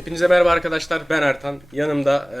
Hepinize merhaba arkadaşlar. Ben Ertan. Yanımda eee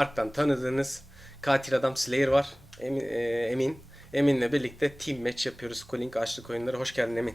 Ark'tan tanıdığınız katil adam Slayer var. Emin. eee, Emin. Emin'le birlikte team match yapıyoruz. Calling açlık oyunları. Hoş geldin Emin.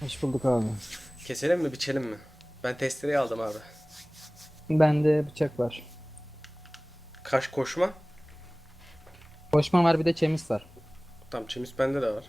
Hoş bulduk abi. Keselim mi biçelim mi? Ben testereyi aldım abi. Bende bıçak var. Kaş koşma. Koşma var bir de çemis var. Tamam çimiz bende de var.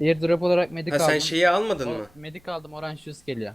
Airdrop olarak medik Ha aldım. sen şeyi almadın O- mı? Medik aldım orange juice geliyor.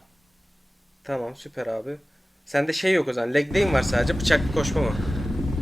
Tamam süper abi. Sende şey yok o zaman. Leg day mi var sadece? Bıçaklı koşma mı?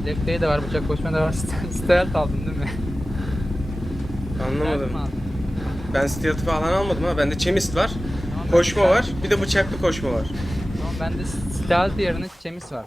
Lepteyi de var bıçak koşma da var. Stealth aldın değil mi? Stealth mi Anlamadım. aldın? Ben stealth falan almadım ama bende chemist var. Tamam, ben Koşma stealth- var. Bir de bıçaklı koşma var. Tamam bende stealth yerine çemis var.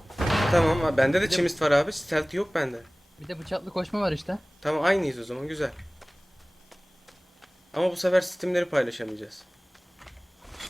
Tamam abi. Bende de chemist var abi. Stealth yok bende. Bir de bıçaklı koşma var işte. Tamam aynıyız o zaman güzel. Ama bu sefer sistemleri paylaşamayacağız.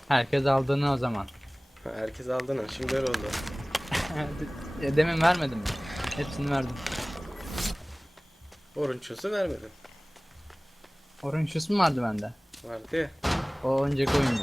Herkes aldığını o zaman. Ha, herkes aldı lan. Şimdi öyle oldu. E, Demin vermedim? Hepsini verdim. Orunçosu vermedin. Orange mu vardı bende? Vardı ya. O önceki oyundu.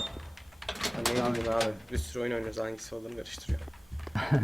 Ha, ne bileyim abi. Bir sürü oyun oynuyoruz. Hangisi olduğunu karıştırıyor.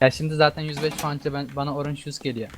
Ya şimdi zaten 105 puanca ben bana orange juice geliyor.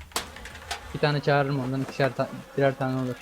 Bir tane çağırırım ondan ikişer ta birer tane olur.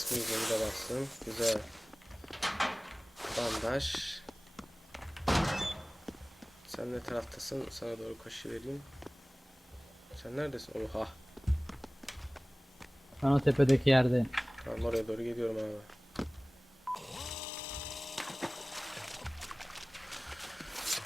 Exposure'u da bastım. Güzel. Bandaj. Sen ne taraftasın? Sana doğru koşu vereyim. Sen neredesin? Oha. Ben o tepedeki yerdeyim. Tamam oraya doğru geliyorum abi.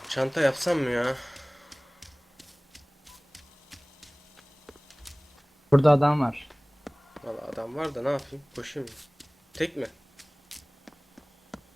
Çanta yapsam mı ya? Burada adam var. Var da ne yapayım? Koşayım mı? Tek mi?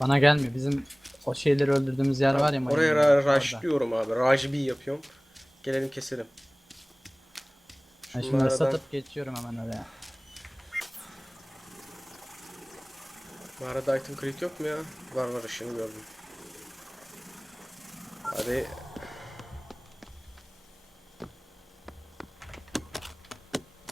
Bana gelmiyor. Bizim o şeyleri öldürdüğümüz yer var ya. Oraya ra- orada. rushlıyorum abi. Rajbi yapıyorum. Gelelim keselim. Ben Şunlardan- şunları satıp geçiyorum hemen oraya. Mağarada item crate yok mu ya? Var var ışığını gördüm. Hadi.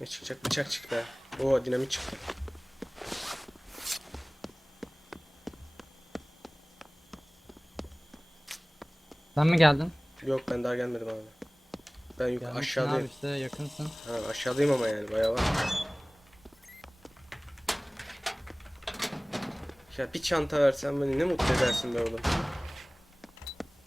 Ne çıkacak? Bıçak çıktı. Oo dinamit çıktı. Sen mi geldin? Yok ben daha gelmedim abi. Ben yuk Gelmişsin aşağıdayım. abi işte yakınsın. Ha, aşağıdayım ama yani bayağı var. Ya bir çanta versen beni ne mutlu edersin be oğlum.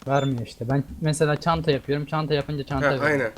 Vermiyor işte. Ben mesela çanta yapıyorum. Çanta yapınca çanta Ha, veriyor. aynen.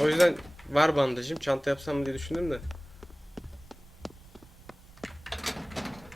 O yüzden var bandajım. Çanta yapsam mı diye düşündüm de.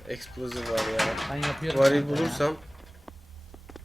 Explosive var ya. Ben yapıyorum. Varil çanta ya. bulursam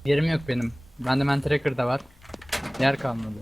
Yerim yok benim. Bende man tracker da var. Yer kalmadı.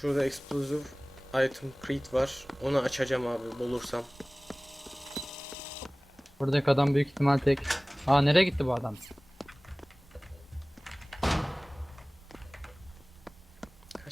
şurada explosive item crate var. Onu açacağım abi bulursam. Buradaki adam büyük ihtimal tek. Aa nereye gitti bu adam?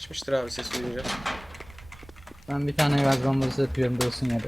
Kaçmıştır abi ses duyunca. Ben bir tane gaz bombası yapıyorum dursun yerde.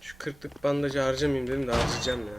Şu kırklık bandajı harcamayayım dedim de harcayacağım ya.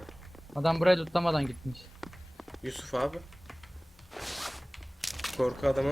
Adam buraya lootlamadan gitmiş. Yusuf abi. Korku adama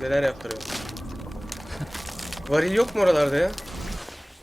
neler yaptırıyor. Varil yok mu oralarda ya?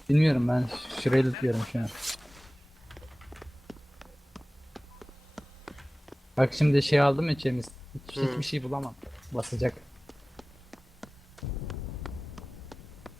Bilmiyorum ben şurayı lootluyorum şu an. Bak şimdi şey aldım ya Çemiz. Hiç, Hı. hiçbir şey bulamam. Basacak.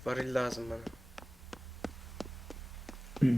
Varil lazım bana.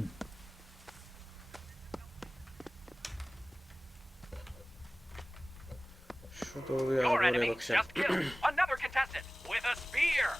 Şurada oluyor Your abi oraya enemy bakacağım. just killed another contestant with a spear.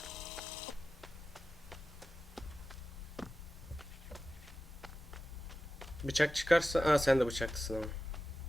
Bıçak çıkarsa... Aa sen de bıçaklısın ama.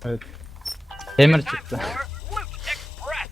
Evet. Time çıktı. for Loot Express.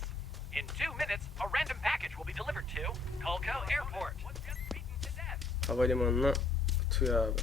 In two minutes, a random package will be delivered to Kulko Airport. Was just beaten to death. Havalimanına atıyor abi.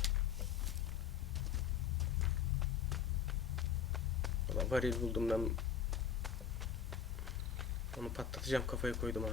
Valla varil buldum ben. Onu patlatacağım kafaya koydum abi.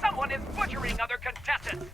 Someone is butchering other contestants.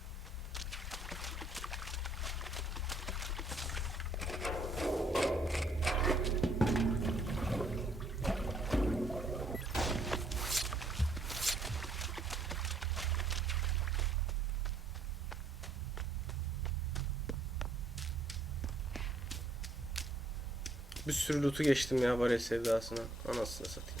Bir sürü loot'u geçtim ya Varel sevdasına. Anasını satayım.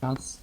Şans.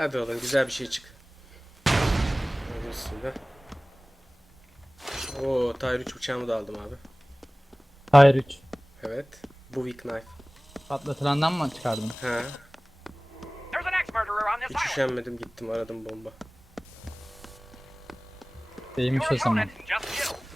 Hadi oğlum güzel bir şey çık. Hadi bismillah. Oo, Tyre 3 bıçağımı da aldım abi. Hayır 3. Evet. Bu weak knife. Patlatılandan mı çıkardın? He. Hiç üşenmedim gittim aradım bomba. Değilmiş o zaman.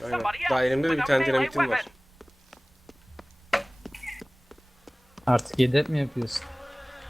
Aynen. Dairemde de bir tane dinamitim var. Artık 7 mi yapıyorsun?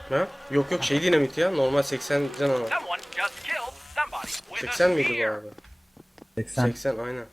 Ha? Yok yok şey dinamit ya. Normal 80 can ama. Someone just killed somebody with 80 a miydi bu abi? 80. 80 aynen.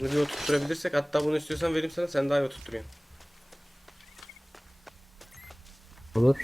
Bunu bir oturtturabilirsek hatta bunu istiyorsan vereyim sana sen daha iyi oturtturuyorsun. Olur.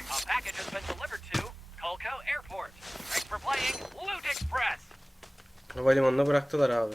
Havalimanına bıraktılar abi.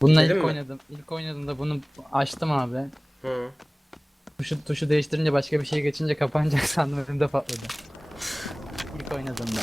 Bununla Gidelim ilk mi? oynadım. İlk oynadığımda bunu açtım abi. Hı. Tuşu, tuşu değiştirince başka bir şey geçince kapanacak sandım önümde patladı. İlk oynadığımda.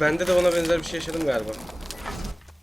Bende de ona benzer bir şey yaşadım galiba.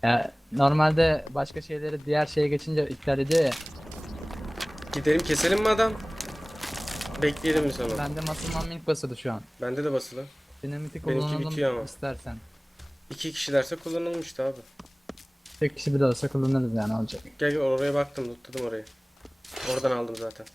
Ya normalde başka şeyleri diğer şeye geçince iptal ediyor ya. Gidelim keselim mi adam? Bekleyelim mi sonra? Bende Muscle Link basıyordu şu an. Bende de basılı. Dinamiti Benimki kullanalım bitiyor ama. istersen. İki kişilerse kullanalım işte abi. Tek kişi bile olsa kullanırız yani olacak. Gel gel oraya baktım lootladım orayı. Oradan aldım zaten.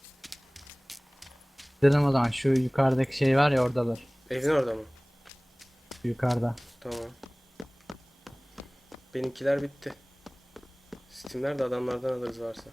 Gidelim o zaman şu yukarıdaki şey var ya oradalar. Evin orada mı? Yukarıda. Tamam. Benimkiler bitti. Steam'ler de adamlardan alırız varsa.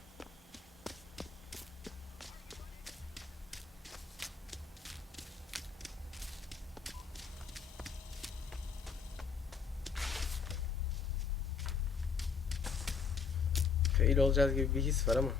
Fail olacağız gibi bir his var ama.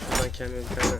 Şuradan kendime bir tane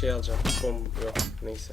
şey alacağım. Bomb yok neyse.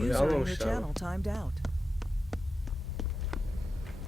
Böyle User in your almamışlar mı? channel timed out.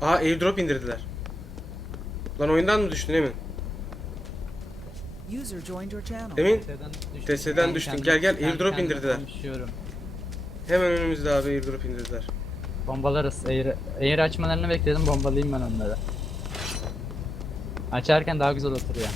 Aa airdrop indirdiler. Lan oyundan mı düştün Emin? User joined your channel. Emin TS'den düştün. Gel, gel, airdrop indirdiler. konuşuyorum. hemen önümüzde abi airdrop indirdiler. Bombalarız. Air, air açmalarını bekledim bombalayayım ben onları. Açarken daha güzel oturuyor.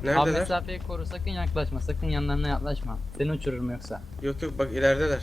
Abi Neredeler? mesafeyi koru sakın yaklaşma sakın yanlarına yaklaşma. Seni uçururum yoksa. Yok yok bak ilerideler.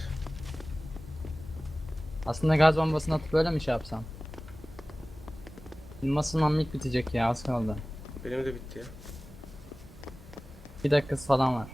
Aslında gaz bombasını atıp böyle mi şey yapsam? Muscle mamlik bitecek ya az kaldı. Benim de bitti ya. Bir dakikası falan var.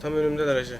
Tam önümdeler hacı.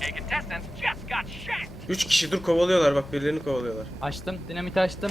A contestant just got shanked. Üç kişi dur kovalıyorlar bak birilerini kovalıyorlar. Açtım dinamiti açtım.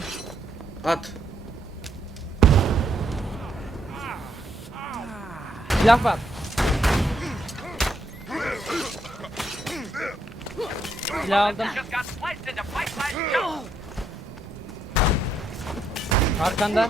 At. Silah var. Silah aldım. Arkanda.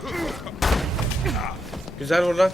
Güzel vur lan.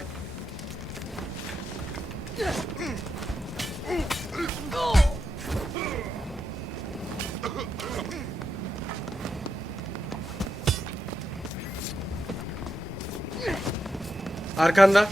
Arkanda.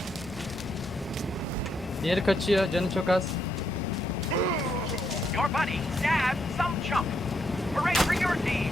Diğeri kaçıyor. Canı çok az. Your buddy stabbed some chump. Hooray for your team.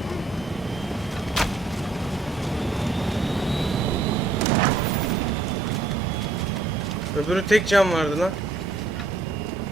Öbürü tek can vardı lan.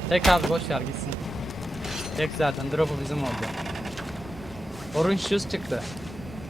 Tek az boş ver gitsin. Tek zaten. Drop'u bizim oldu. Orange shoes çıktı.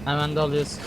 Hemen de alıyorsun.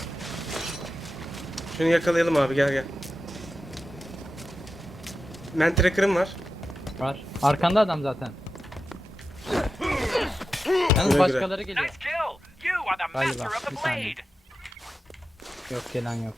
Şunu yakalayalım abi gel gel. Man tracker'ım var. Var. Arkanda adam zaten. Yalnız Güle başkaları geliyor. Nice kill. You are the Galiba, master of the bir saniye. blade. Yok gelen yok.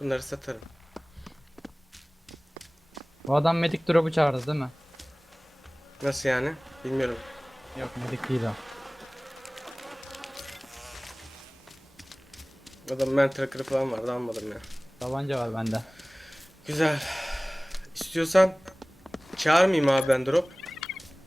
Bunları satarım. Bu adam medic drop'u çağırdı değil mi? Nasıl yani? Bilmiyorum. Yok medic değil o. Adam man tracker'ı falan vardı almadım ya. Tabanca var bende. Güzel. İstiyorsan çağırmayayım abi ben drop.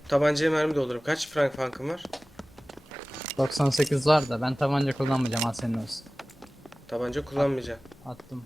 Tabancaya mermi doldururum. Kaç frank fankım var? 98 var da ben tabanca kullanmayacağım al senin olsun. Tabanca kullanmayacağım. Attım.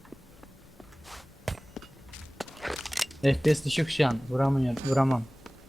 FPS düşük şu an. Vuramıyorum. Vuramam.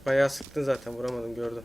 Bayağı sıktın zaten vuramadım gördüm.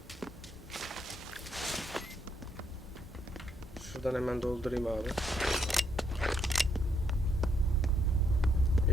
Şuradan hemen doldurayım abi.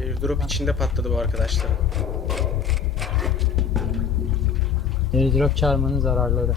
Airdrop içinde patladı bu arkadaşlar. Airdrop çağırmanın zararları.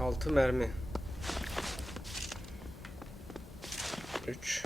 Altı mermi. 3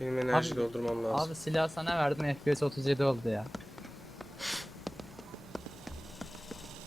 Benim enerji Abi- doldurmam lazım. Abi silah sana verdim FPS 37 oldu ya.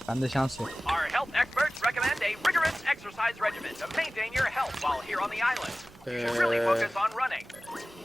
Bende şans yok. Our health experts recommend a rigorous exercise regimen to maintain your health while here on the island. You should really Ee, focus on running.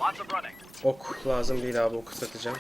Lots of running. Ok lazım değil abi oku satacağım.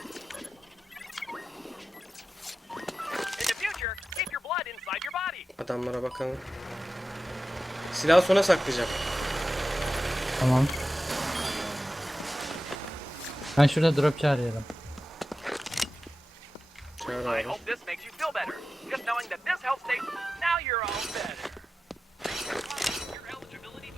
Adamlara bakalım. Silahı sona saklayacağım. Tamam. Ben şurada drop çağırıyorum. Çağır abi.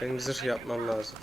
Benim zırh yapmam lazım.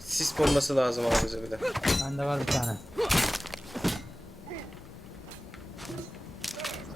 Sis bombası lazım abi bize bir de. Bende var bir tane.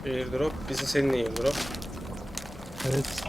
Airdrop. Bizi senin airdrop. Evet.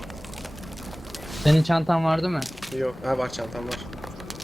Senin çantan vardı mı? Yok. Ha var çantam var.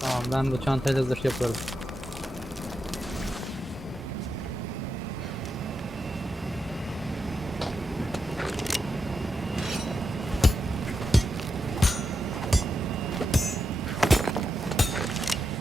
Tamam ben bu çantayla zırh yaparım.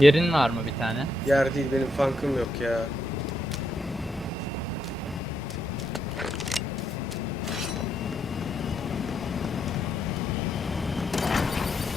Yerin var mı bir tane? Yer değil benim funk'ım yok ya.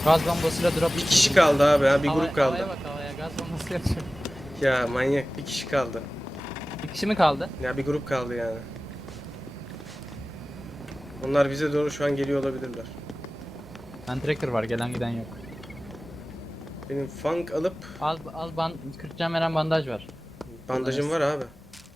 Gaz bombasıyla drop Bir kişi kaldı abi ha bir Havaya- grup kaldı. Havaya bak havaya gaz bombası yapıyor. Ya manyak bir kişi kaldı. Bir kişi mi kaldı? Ya bir grup kaldı yani. Onlar bize doğru şu an geliyor olabilirler. Ben tracker var gelen giden yok. Benim funk alıp Al al ban 40 can veren bandaj var. bandajım var abi.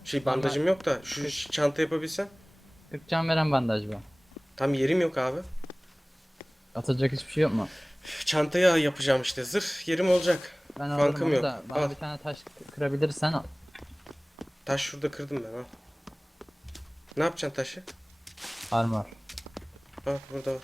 Şey bandajım yok da şu ş- çanta yapabilsen. 40 can veren bandaj bu. Tam yerim yok abi. Atacak hiçbir şey yok mu? Çantaya yapacağım işte zırh yerim olacak. Ben alırım onu yok. da bana Al. bir tane taş kırabilirsen al. Taş şurada kırdım ben al. Ne yapacaksın taşı? Armor. Al burada var.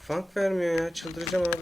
Funk vermiyor ya çıldıracağım abi.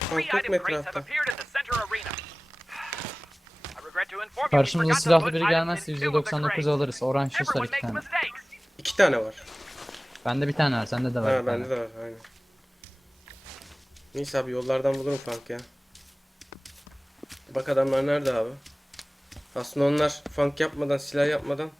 Funk yok mu etrafta? Karşımıza silahlı biri gelmezse in two of the %99 crates. alırız. Orange Everyone iki tane. İki tane var. Bende bir tane var, sende de var. Ha bir tane. bende de var aynen. Neyse abi yollardan bulurum funk ya. Bak adamlar nerede abi? Aslında onlar funk yapmadan, silah yapmadan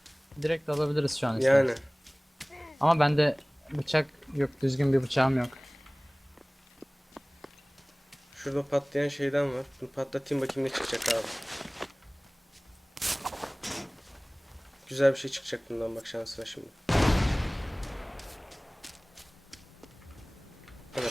Direkt alabiliriz şu an işte. yani. Ama bende bıçak yok, düzgün bir bıçağım yok. Şurada patlayan şeyden var. Bunu patlatayım bakayım ne çıkacak abi. Güzel bir şey çıkacak bundan bak şansına şimdi.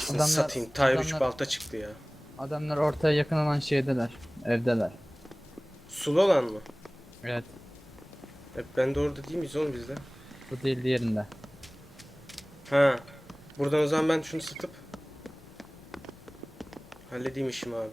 Anasını Adamlar- satayım. Tayr 3 adamlar- balta çıktı ya. Adamlar ortaya yakın olan şeydeler. Evdeler. Sulu olan mı? Evet. E, ben de orada değil miyiz oğlum bizde? Bu değil diğerinde. Ha. Buradan o zaman ben şunu satıp halledeyim işimi abi.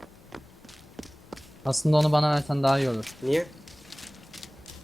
Aslında onu bana versen daha iyi olur. Niye?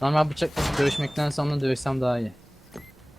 Normal bıçakla dövüşmekten sonra dövüşsem daha iyi.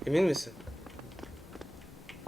Emin misin?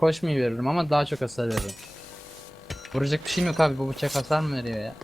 Koşmayı veririm ama daha çok hasar veririm. Vuracak bir şeyim yok abi bu bıçak hasar mı veriyor ya?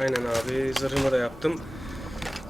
Aynen abi zırhımı da yaptım.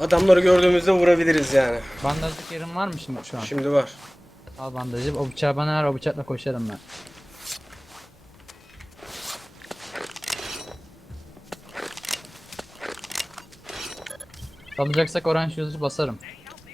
Adamları gördüğümüzde vurabiliriz yani. Bandajlık yerim var mı şimdi şu an? Şimdi var. Al bandajı. O bıçağı bana ver o bıçakla koşarım ben. Alacaksak orange yüzü basarım.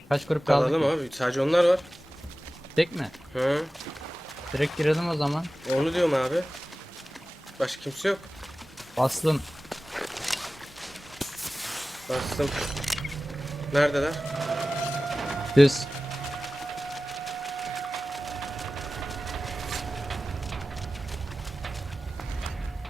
Kaç grup kaldı? Alalım ki? abi. Sadece onlar var. Tek mi? Hı. Direkt girelim o zaman. Onu diyorum abi. Başka kimse yok. Bastım. Bastım. Neredeler? Düz.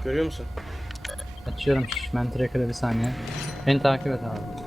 Görüyor musun? Açıyorum şişmen tracker'ı bir saniye. Beni takip et abi.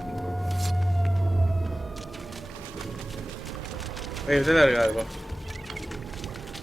Evdeler galiba.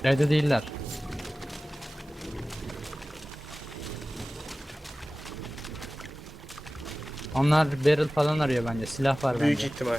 Evde değiller. Onlar barrel falan arıyor bence. Silah var Büyük bence. ihtimal.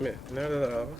Mi? Neredeler abi?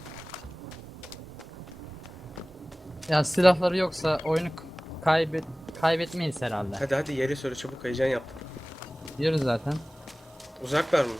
Ya silahları yoksa oyunu kaybet kaybetmeyiz herhalde. Hadi hadi yeri söyle çabuk heyecan yap. Diyoruz zaten. Uzaklar mı?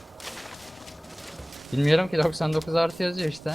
Bilmiyorum ki 99 artı yazıyor işte.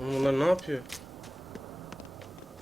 Oğlum Bunlar ne yapıyor?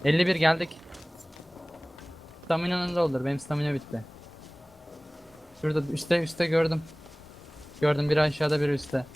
51 geldik. Stamina'nın da olur. Benim stamina bitti. Şurada üstte üstte gördüm. Gördüm biri aşağıda biri üstte.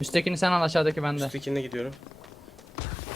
Üsttekini sen al aşağıdaki bende. Üsttekine gidiyorum.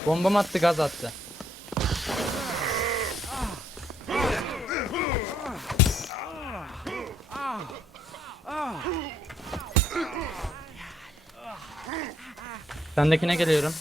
Bombam attı gaz attı. Sendekine geliyorum.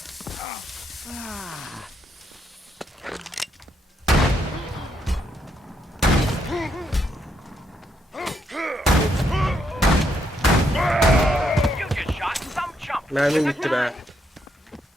Mermim bitti be.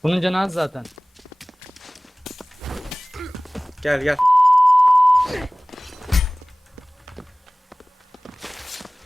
Bunun canı az zaten. Gel gel.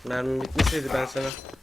Mermim bitmeseydi ben sana.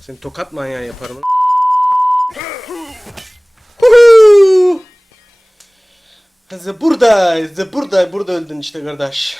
Seni tokat manyağı yaparım. Huhu! Burada, burada, burada öldün işte kardeş.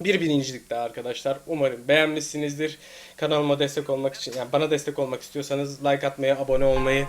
Bir birincilik daha arkadaşlar. Umarım beğenmişsinizdir. Kanalıma destek olmak için, yani bana destek olmak istiyorsanız like atmayı, abone olmayı,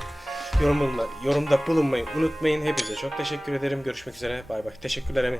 yorumda, yorumda bulunmayı unutmayın. Hepinize çok teşekkür ederim. Görüşmek üzere. Bay bay. Teşekkürler Emin.